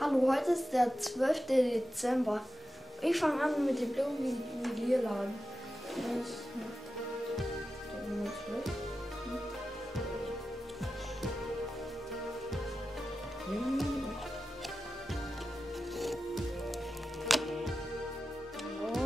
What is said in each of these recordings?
Hallo, heute ist der 12. Dezember. Ich fange an mit dem blauen Juwelierladen. Das ist der Nummer 12. Hm. So.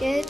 Geld.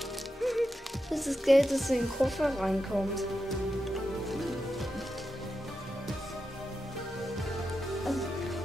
Das ist Geld, das in den Koffer reinkommt.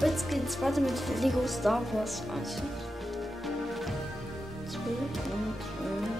Jetzt geht's weiter mit Lego Star Wars. Also. 12 und 12.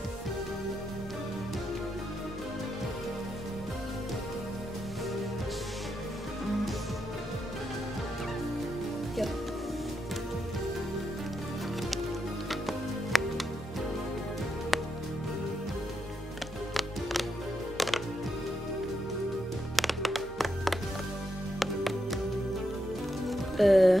Äh,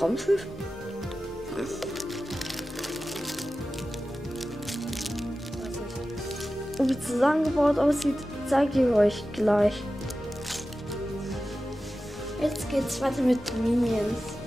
Raumschiff? Und wie zusammengebaut aussieht, zeige ich euch gleich. Jetzt geht's weiter mit Minions.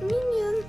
Minion.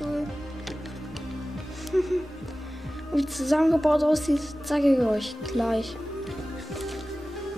Cool. Wie zusammengebaut aussieht, zeige ich euch gleich.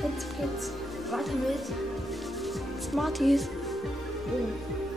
Jetzt geht's weiter mit Smarties. Oh.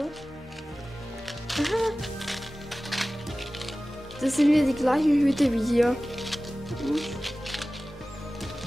Aha. Das sind wieder die gleichen Hüte wie hier.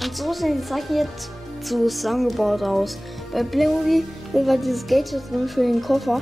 Und so sehen die Sachen jetzt zusammengebaut aus. Bei Playmobil war dieses Gate jetzt drin für den Koffer.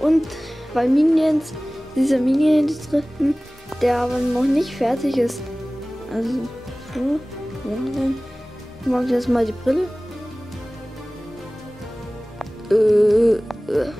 Und bei Minions, dieser Minion drin, der aber noch nicht fertig ist. Also, so, ja, dann mache ich jetzt mal die Brille. Äh, äh.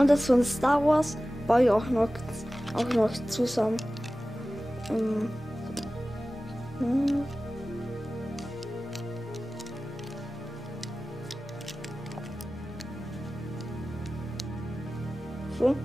Und das von Star Wars baue ich auch noch, auch noch zusammen. Ähm. Hm. So.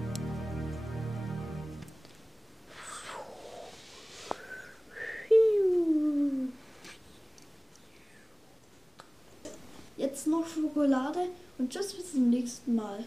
Jetzt noch Schokolade und tschüss bis zum nächsten Mal.